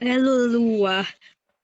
แล้วรัว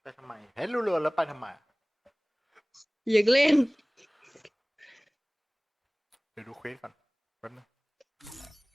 ไปทำไมเห็นรัวๆแล้วไปทำไมๆอยากเล่น เดี๋ยวดูเควสก่อนแป๊บนึง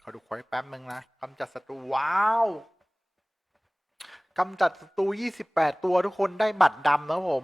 ขอดูเควสแป๊บนึงนะกำจัดศัตรูว้าวกำจัดศัตรูยี่สิบแปดตัวทุกคนได้บัตรดำนะผม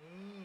นี่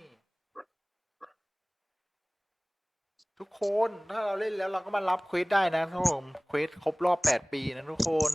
ทุกคนถ้าเราเล่นแล้วเราก็มารับเควสได้นะทุกคนเควสครบรอบแปดปีนะทุกคน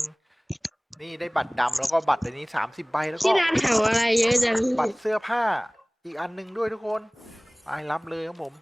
นี่ได้บัตรดำแล้วก็บัตรในนี้สามสิบใบแล้วก็ที่ร้านแถวอะไรเยอะจังบัตรเสื้อผ้าอีกอันหนึ่งด้วยทุกคนไปรับเลยครับผม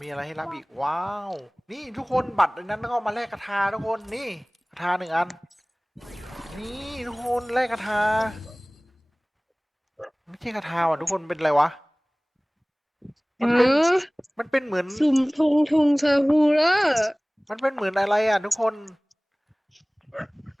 มีอะไรให้รับอีกว้าว นี่ทุกคนบัตรอันนั้นแล้วก็มาแลกกระทาทุกคนนี่กระทาหนึ่งอัน นี่ทุกคนแลกกระทาไม่ใช่กระทาว่ะทุกคนเป็นอะไรวะเอมันเป็นอมันเป็นเหมือนสุ่มทุงทุงเซอร์ฮูเลอร์มันเป็นเหมือนอะไรอะทุกคน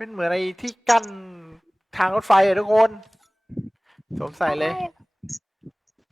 เป็นเหมือนอะไรที่กั้นทางรถไฟอะทุกคนสวมใส่เลย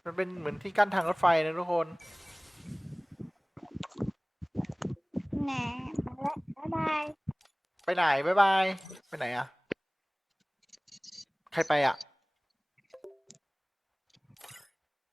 มันเป็นเหมือนที่กั้นทางรถไฟนะทุกคนแหน่มาแล้วบ๊ายบาย ไปไหนบ๊ายบายไปไหนอะใครไปอะ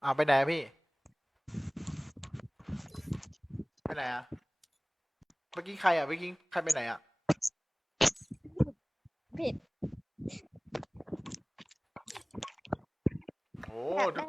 อ่าไปไหนอะพี่ ไปไหนอะเมื่อกี้ใครอะเมื่อกี้ใครไปไหนอะ ผิดโอ้อยากดูได้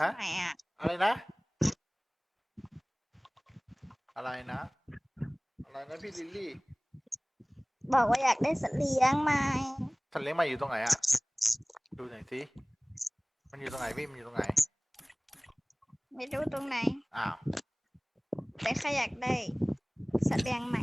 ฮะ ไหนอะอะไรนะ อะไรนะ อะไรนะพี่ลิลลี่บอกว่าอยากได้สัตว์เลี้ยงไหมสัตว์เลี้ยงใหม่อยู่ตรงไหนอะ ดูหน่อยสิ มันอยู่ตรงไหนพี่ มันอยู่ตรงไหน ไม่รู้ตรงไหน อ้าว แต่แค่อยากได้สัตว์เลี้ยงใหม่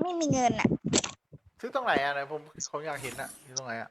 ไม่มีเงินอะ ซื้อตรงไหนอะไหนผมผมอยากเห็นอะอยู่ตรงไหนอะ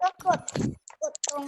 ก็กดกดตรง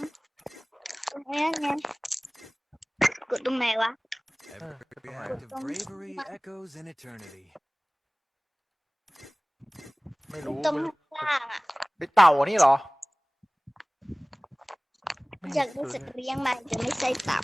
ตรงเนี้ยไงกดตรงไหนวะ Every Goodbye. act of bravery echoes in eternity. ไม่รู้ตรงไม่รู้ข้างล่างอะไปเต่านี่เหรอไม่อยากได้เคสัตว์เลี้ยงใหม่แต่ไม่ใช่เต่า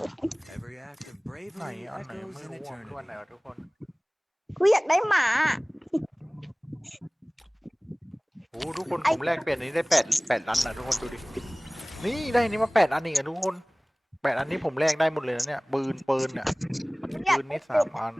Every act of ไหน bravery อันไหน echoes ไม่ in รู้อะทุกวันไหน eternity. วะทุกคน กูอยากได้หมาโอ้ทุกคนไอ้ผมแลกเปลี่ยนอันนี้ได้แปดแปดอันนะทุกคนดูดิ นี่ได้อันนี้มาแปดอันอีกอะทุกคนแปดอันนี้ผมแลกได้หมดเลยนะเนี่ยปืนปืนเนี่ยอยากปืนนี่สามอัน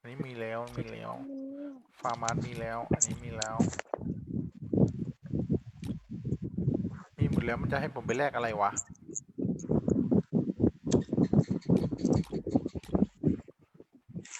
อันนี้มีแล้วมีแล้ว ฟาร์มาสมีแล้ว อันนี้มีแล้วมีหมดแล้วมันจะให้ผมไปแลกอะไรวะ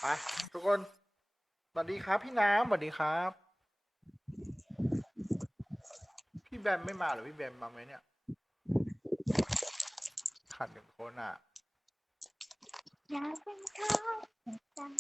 ไปทุกคนสวัสดีครับพี่น้ำสวัสดีครับ พี่แบมไม่มาเหรอพี่แบมมาไหมเนี่ยขาดหนึ่งคนอะอยากเป็นเขาจัง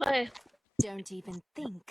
เฮ้ย Don't even think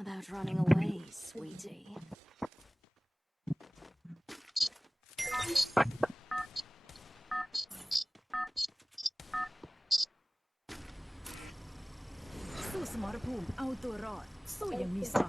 about running away, sweetie. สู้สมรภูมิเอาตัวรอด สู้อยังมีสา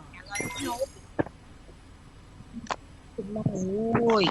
โอ้ย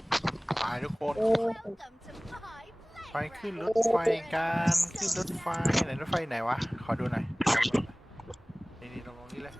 ไปทุกคนไปขึ้นรถไฟกันขึ้นรถไฟไหนรถไฟไหนวะ ขอดูหน่อยขอดูหน่อยนี่นี่ตรงนี้เลย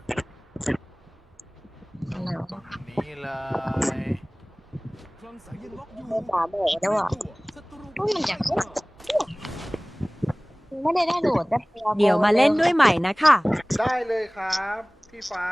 ตรงนี้เลยคลังสายยังล็อกอยู่ตาแบกได้ว่ะศัตรูโอ้ยมันจะ ไม่ได้ได้โหลดแต่ตัวเดี๋ยวมาเล่นด้วยใหม่นะคะ ได้เลยครับพี่ฟ้า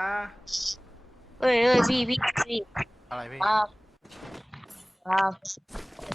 เอ้ยเอ้ยพี่พี่พี่อะไรพี่ครับครับ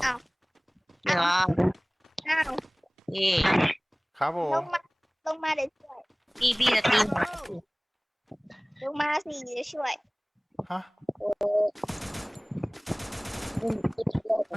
อ้าวเดี๋ยวอ้าวเอ้ยครับผลมงมาลงมาเดี๋ยวช่วยพี่พี่จะตีมลงมาสิเดี๋ยวช่วยฮะเฮ้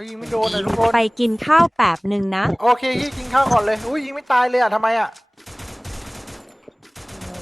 ยยิงไม่โดนเลยทุกคน ไปกินข้าวแป๊บหนึ่งนะ โอเคพี่กินข้าวก่อนเลย อุ้ยยิงไม่ตายเลยอะทำไมอะ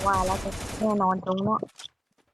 ว่าแล้วจะแน่นอนตรงเนาะ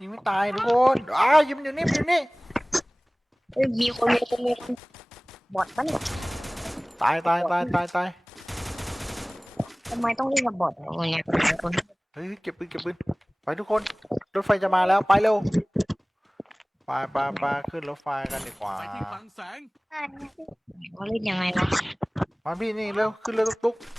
ยิงไม่ตายทุกคนอ้าวยิงมันอยู่นี่มันอยู่นี่ เอ้ยมีคนมีคนมีคนบอดปะเนี่ยตายตายตายตายตายทำไมต้องเล่นกับบอดอะไรเงี้ยคนเฮ้ยเก็บปืนเก็บปืนไปทุกคน รถไฟจะมาแล้วไปเร็ว ไปไปไปขึ้นรถไฟกันดีกว่า ไปที่คลังแสงอ่าเขาเล่นยังไงวะมาพี่นี่เร็วขึ้นเร็วตุ๊ก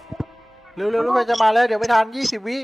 ๆเร็วเร็วรถไฟจะมาแล้วเดี๋ยวไม่ทันยี่สิบวิ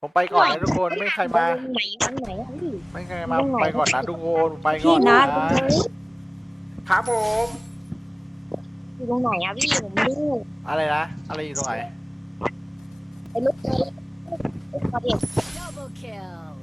ผมไปก่อนนะทุกคนไม่ใครมาไหนทางไหนอะพี่ ไม่ใครมาไปก่อนนะทุกคนไปพี่ก่อนนันะทครับผม อยู่ตรงไหนอะพี่ผมไม่รู้อะไรนะ อะไรอยู่ตรงไหน ไอ้รถไฟรถไฟอะ Double kill.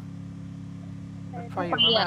ไฟอยู่ข้างหน้า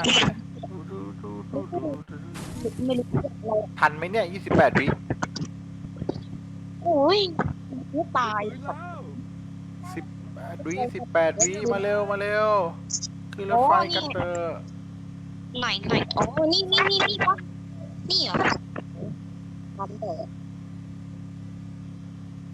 ดูดูดูดูดูดูไม่รู้อะไรทันไหมเนี่ยยี่สิบแปดวิโอ้ยไม่ตายสิบแปดวิสิบแปดวิมาเร็วมาเร็วขึ้นรถไฟกันเถอะไหนไหนอ๋อนี่นี่นี่นี่ปะนี่เหรอทำแต่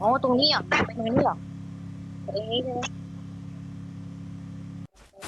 อ๋อตรงนี้เหรอะไปตรงนี้เหรอตรงนี้ใช่ไหม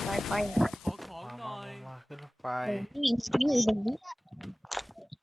ไปไป ขึ้นรถไฟนี่นี่ตรงนี้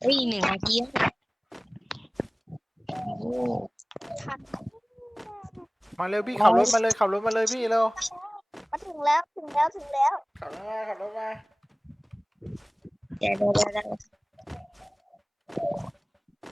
เฮ้ยหนึ่งนาทีแล้วโอ้ทันมาเร็วพี่ขับรถมาเลยขับรถมาเลยพี่เร็วมาถึงแล้วถึงแล้วถึงแล้วขับรถมาขับรถมาเดี๋ยวเดี๋ยวเดี๋ยวเดี๋ยว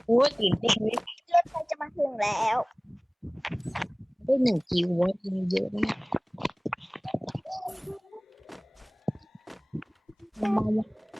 โอ้ยตื่นเต้นเลยรถไฟจะมาถึงแล้วได้หนึ่งกิโลกินเยอะนะมา มา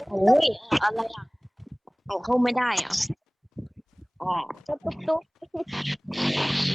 โอ้ยอะไรอะเอาเข้าไม่ได้อะอ๋อรถตุ๊กตุ๊ก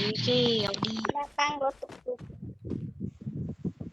โอเคเอาดีหน้าตั้งรถตุ๊กตุ๊ก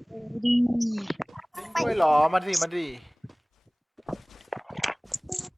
เอาดีด้วยเหรอมาดิมาดิ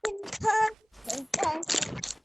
ขึ้นเพิ่มเป็นแจ้ง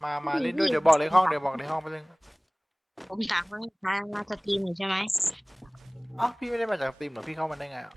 มามาเล่นด้วยเดี๋ยวบอกในห้องเดี๋ยวบอกในห้องไปเลยผมถามว่าทางมาสตรีมอยู่ใช่ไหมอ้าวพี่ไม่ได้มาจากสตรีมเหรอพี่เข้ามาได้ไงอะ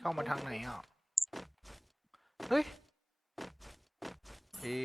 เข้ามาทางไหนอะ เฮ้ยเอ๋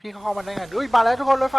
พี่เข้ามาได้ไงเฮ้ยมาแล้วทุกคนรถไฟ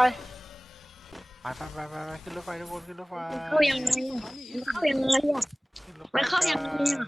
ไปไปไปไปไปขึ้นรถไฟทุกคนขึ้นรถไฟเข้ายังไงอะมันเข้ายังไงอะขึ้นรถไฟมันเข้ายังไงอะ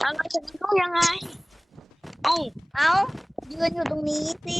กันแล้วเราจะเข้ายังไง เอ้าเอ้ายืนอยู่ตรงนี้สิ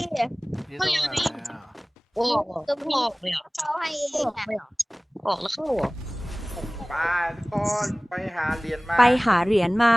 ยืนตรงไหนอะออกออกตรงนี้ออกเลยเหรอเขาให้เอองอกอะเลยเหรอออกแล้วเข้าเหรอไปทุกคนไปหาเหรียญมา ไปหาเหรียญมา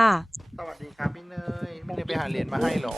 สวัสดีครับพี่เนยพี่เนยไปหาเหรียญมาให้เหรอ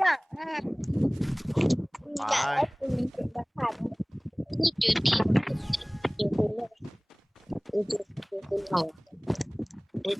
อยากอะอยากได้ปืนเป็นประคันนี่เจอตีเจอคุณเลยเออเจอเจอคุณเราเออ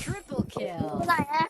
Triple ที่ kill. ไหนอะ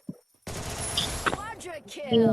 Quadra kill.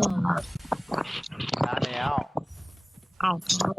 มาแล้วเอาเอา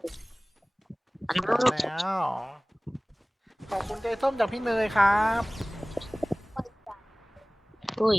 อันมานั้นแล้ว ขอบคุณใจส้มจากพี่เนยครับอุ้ย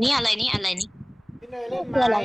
นี่อะไรนี่อะไรนี่ พี่เนยเล่นไหม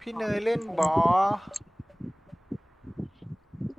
พี่เนยเล่นบอ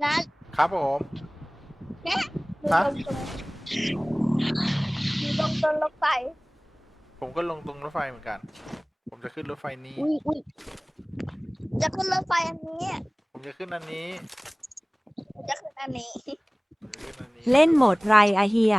นัดครับผมดูตรงตรงดูตรงต้นรถไฟ ผมก็ลงตรงรถไฟเหมือนกัน ผมจะขึ้นรถไฟนี้อุ้ยอุ้ย จะขึ้นรถไฟอันนี้ ผมจะขึ้นอันนี้จะขึ้นอันนี้ ผมจะขึ้นอันนี้เล่นโหมดไรอะเฮีย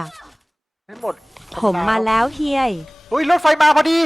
เล่นหมดผมมาแล้วเฮีย อุ้ยรถไฟมาพอดี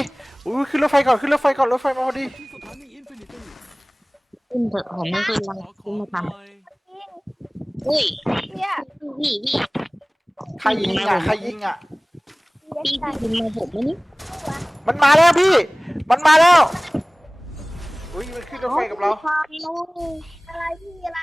อุ้ยขึ้นรถไฟก่อนขึ้นรถไฟก่อนรถไฟมาพอดี ที่สถานีอินฟินิตี้ขึ้นเถอะผมไม่เคยลองขอขขึ้อนงมาหทน่อยำอุ้ยเนี่ยพี่พี่ใครยิงอะใครยิงอะพี่พี่ยิงมาผมไหมนี่มันมาแล้วพี่ มันมาแล้ว อุ้ยมันขึ้นรถไฟกับเราพาโน่อะไรพี่อะไร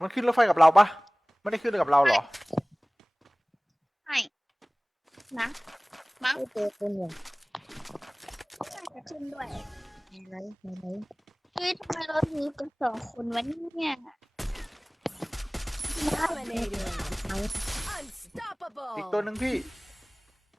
มันขึ้นรถไฟกับเราปะไม่ได้ขึ้นกับเราเหรอ นะมั้งไม่เจอคนอย่างน่าจะขึ้นด้วยอะไรอะไรเฮ้ยทำไมเราถือกันสองคนวะเนี่ย Dominating. อีกตัว Unstoppable. หนึ่งพี่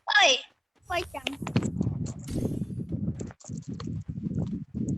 เฮ้ยไฟจัง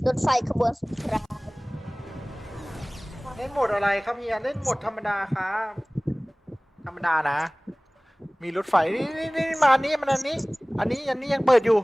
รถไฟขบวนสุดท้ายเล่นโหมดอะไรครับเฮียเล่นโหมดธรรมดาครับ ธรรมดานะ มีรถไฟนี่นี่นี่มาอันนี้มันอันนี้ อันนี้อันนี้ยังเปิดอยู่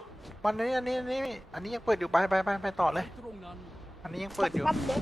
มันอันนี้อันนี้อันนี้อันนี้ยังเปิดอยู่ไปไปไปไปต่อเลยตรงนั้นอันนี้ยังเปิดอยู่ปั๊บเด็ก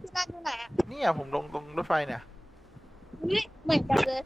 พี่นัทอยู่ไหนอะเนี่ยผมลงตรงรถไฟเนี่ยนี่เหมือนกันเลย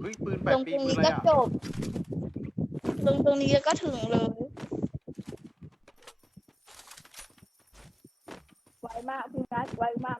เฮ้ยปืนแปลดงปีตรงปืนนี้อะไรก็อะจบ ลงตรงนี้ก็ถึงเลย ไวมากพี่นัทไวมาก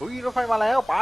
อุ้ยรถไฟมาแล้วไป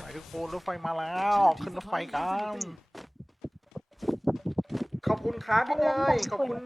ไปทุกคนรถไฟมาแล้ว ขึ้นรถไฟกันขอบคุณครับพี่เนยขอบคุณ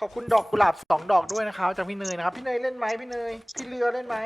ขอบคุณดอกกุหลาบสองดอกด้วยนะครับจากพี่เนยนะครับ พี่เนยเล่นไหมพี่เนยพี่เรือเล่นไหม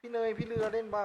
พี่เนยพี่เรือเล่นบ่อ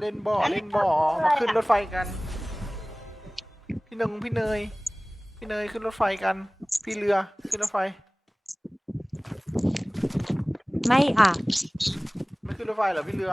เล่นบ่อเล่นบ่อมาขึ้นรถไฟกัน พี่หนึ่งพี่เนย พี่เนยขึ้นรถไฟกัน พี่เรือขึ้นรถไฟ ไม่อะ ไม่ขึ้นรถไฟเหรอพี่เรือ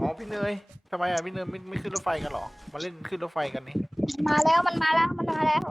อ๋อพี่เนยทำไมอะพี่เนยไม่ไม่ขึ้นรถไฟกันเหรอ มาเล่นขึ้นรถไฟกันนี่ มาแล้วมันมาแล้วมันมาแล้ว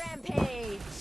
Rampage.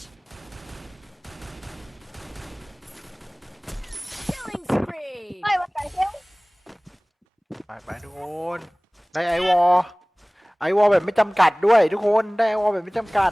Killing spree. เฮ้ยวันไหนเที่ยวไปไปทุกคน ได้ไอวอลไอวอลแบบไม่จำกัดด้วย ทุกคนได้ไอวอลแบบไม่จำกัด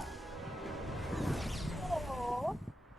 โอ้โห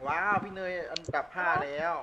ว้าวพี่เนยอันดับห้าแล้ว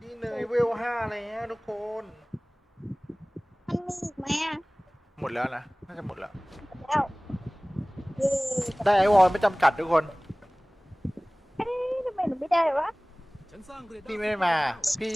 พี่เนยเวลห้าแล้วทุกคน มันมีอีกไหมอะหมดแล้วนะน่าจะหมดแล้ว แล้วเย้ได้ไอวอลไม่จำกัดทุกคน เอ๊ะทำไมหนูไม่ได้วะฉันสร้างเรดาร์พี่ไม่ได้มา พี่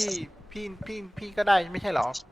พี่พี่พี่ก็ได้ไม่ใช่เหรอพี่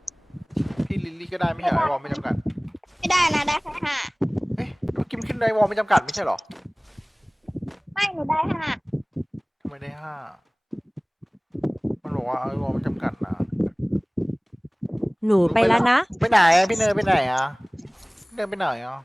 ลิลลี่ก็ได้ไม่ใช่เหรอไอวอลไม่จำกัด ไม่ได้นะได้แค่ห้าเอ๊ะเมื่อกี้มันขึ้นไอวอลไม่จำกัดไม่ใช่เหรอไม่หนูได้ห้าทำไมได้ห้ามันบอกว่าไอวอลไม่จำกัดนะหนูไปแล้วนะ ไปไหนอะพี่เนยไปไหนอะพี่เนยไปไหนอะ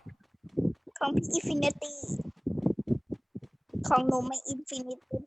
ของพี่อินฟินิตี้ของหนูไม่อินฟินิตี้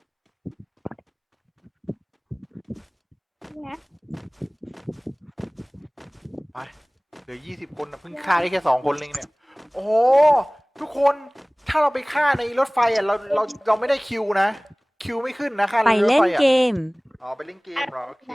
นะ เหลือยี่สิบคนนะเพิ่งฆ่าได้แค่สองคนเองเนี่ย โอ้โหทุกคนถ้าเราไปฆ่าในรถไฟอะเราเราเราไม่ได้คิวนะ คิวไม่ขึ้นนะฆ่าในไปรถเล่ไฟนอะเกม อ๋อไปเล่นเกมเหรอโอเค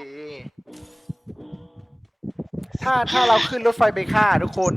ถ้าถ้าเราขึ้นรถไฟไปฆ่าทุกคน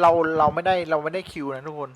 เราเราไม่ได้เราไม่ได้คิวนะทุกคน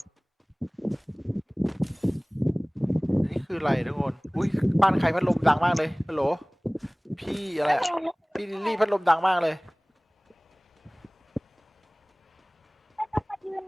อันนี่คืออะไรทุกคน อุ้ยบ้านใครพัดลมดังมากเลยฮัลโหลพี่อะไรอะพี่ลิลลี่พัดลมดังมากเลย มายืน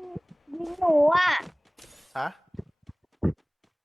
ยิง หนูอะฮะ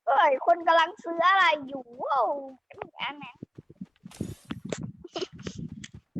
เอ้ยคนกำลังซื้ออะไรอยู่ว้าวอันนั้น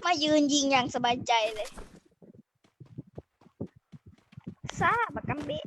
มายืนยิงอย่างสบายใจเลยซาบักกัมเบะ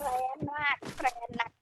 แรงมากแรงหนัก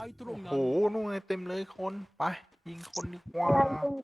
ไปตรงนั้นโอ้โหนู่นไงเต็มเลยคน ไป ยิงคนดีกว่าแรงจริง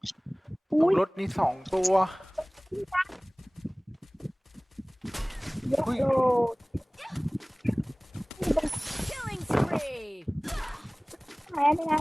อุ้ยรถนี่สองตัวเยอะอุ้ยโด Killing spree. แพ้เนี่ย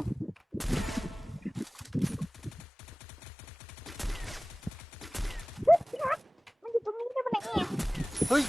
เฮ้ยพี่นัทมันอยู่ตรงนี้ได้ปะเนี่ย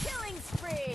Killing spree.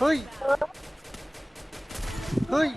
เฮ้ย เฮ้ย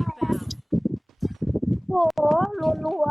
โอ้โหรัวรัว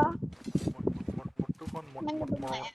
หมดหมดหมดทุกคนหมดๆมันหอมยู่ดตรงหมไหนดอะ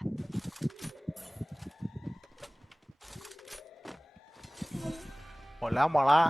หมดแล้วหมดละ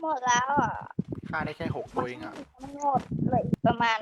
หมดแล้วอะฆ่าได้แค่หกตัวเองอะมันหมดเหลยประมาณ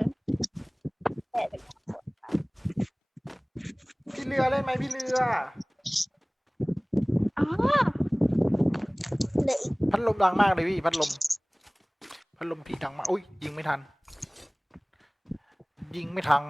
แปดพี่เรือได้ไหมพี่เรืออ๋อเหลืออีกพัดลมดังมากเลยพี่พัดลม พัดลมที่ทังมาอุ้ยยิงไม่ทัน ยิงไม่ทัง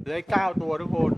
เหลือเก้าตัวทุกคน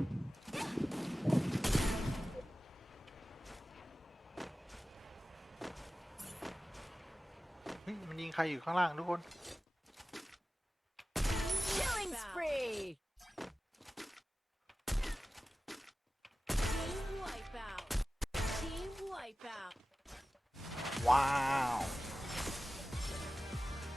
มันยิงใครอยู่ข้างล่างทุกคน